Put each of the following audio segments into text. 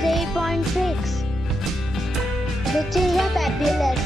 8.6 which is a fabulous.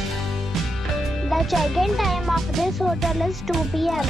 The check-in time of this hotel is 2 p.m.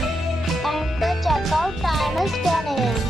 and the check-out time is 10 a.m.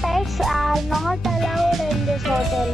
Pets are not allowed in this hotel.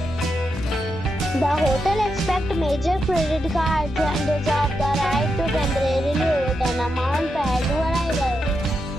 The hotel accepts major credit cards and reserves the right to temporarily hold an amount prior to arrival.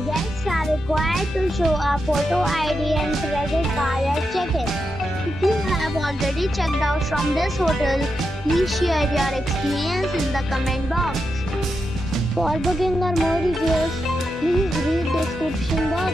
Guests are required to show a photo ID and credit card at check-in. If you have already checked out from this hotel, please share your experience in the comment box. For booking or more details, please read description box.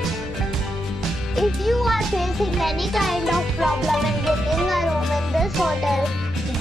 If you are facing any kind of problem in booking a room in this hotel,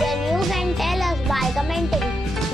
then you can tell us by commenting.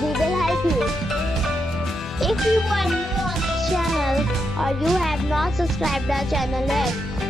We will help you. If you are new on this channel or you have not subscribed our channel yet,